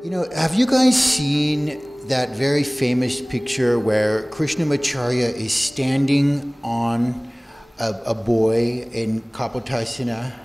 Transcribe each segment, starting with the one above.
You know, have you guys seen that very famous picture where Krishnamacharya is standing on a, a boy in Kapotasana?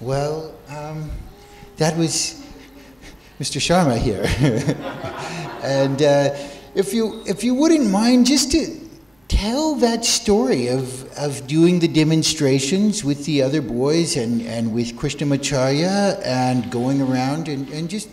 Well, um, that was Mr. Sharma here. and uh, if, you, if you wouldn't mind, just to tell that story of, of doing the demonstrations with the other boys and, and with Krishnamacharya and going around and, and just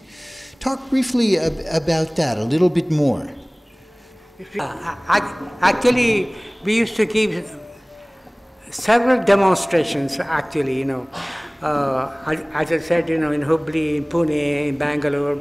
talk briefly ab- about that a little bit more. Uh, actually, we used to give several demonstrations, actually, you know. Uh, as, I said, you know, in Hubli, in Pune, in Bangalore,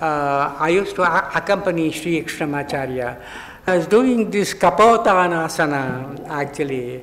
uh, I used to accompany Sri Krishnamacharya. I was doing this Kapotanasana, actually.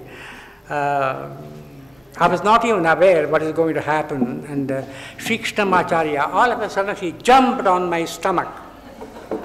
Uh, I was not even aware what is going to happen. And uh, Sri Krishnamacharya, all of a sudden, he jumped on my stomach.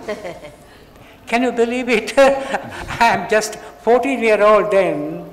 Can you believe it? I'm just 14 year old then.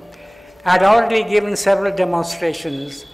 I'd already given several demonstrations,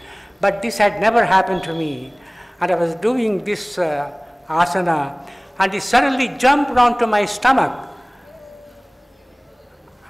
but this had never happened to me. And I was doing this uh, asana, and he suddenly jumped onto my stomach.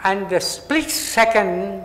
And the split second,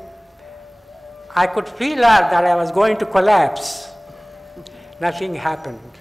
I could feel that I was going to collapse. Nothing happened.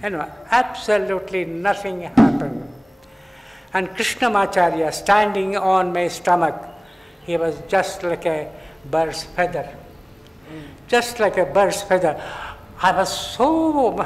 You know, absolutely nothing happened. And Krishnamacharya standing on my stomach, he was just like a bird's feather. Just like a bird's feather. I was so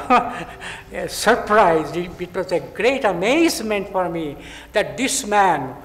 surprised. It, was a great amazement for me that this man,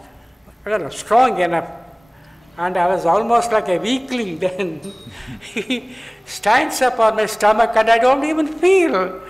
know, strong enough, and I was almost like a weakling then. he stands up on my stomach and I don't even feel.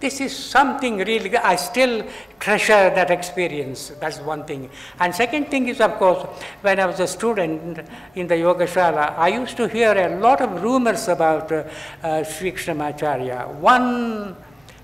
This is something really, I still treasure that experience. That's one thing. And second thing is, of course, when I was a student in the Yogashala, I used to hear a lot of rumors about uh, uh, Sri Krishnamacharya. One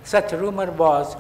such rumor was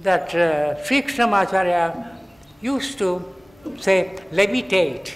that uh, Sri Krishnamacharya used to say, levitate,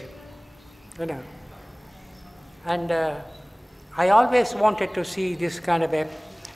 you know. And uh, I always wanted to see this kind of a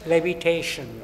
levitation.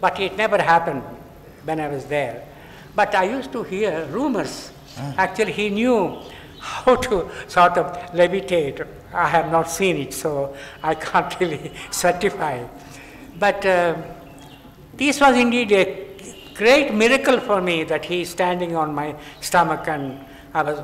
But it never happened when I was there. But I used to hear rumors. Actually, he knew how to sort of levitate. I have not seen it, so I can't really certify. But uh, this was indeed a great miracle for me that he is standing on my stomach, and I was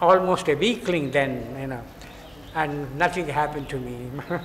almost a weakling then, you know, and nothing happened to me.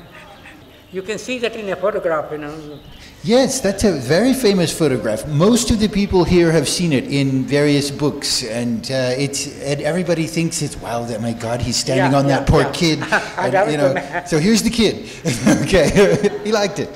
You can see that in a photograph, you know. Yes, that's a very famous photograph. Most of the people here have seen it in various books, and uh, it's and everybody thinks it's wow. That my God, he's standing Yeah, on that yeah, poor yeah. kid. And, you know, so here's the kid. okay, he liked it.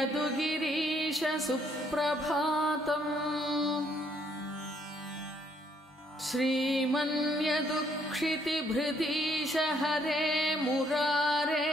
श्रीयदुगिरीशसुप्रभातम् श्रीमन्यदुक्षितिभृतीश हरे मुरारे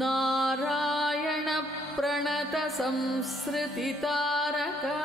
नारायणप्रणतसंसृतितारका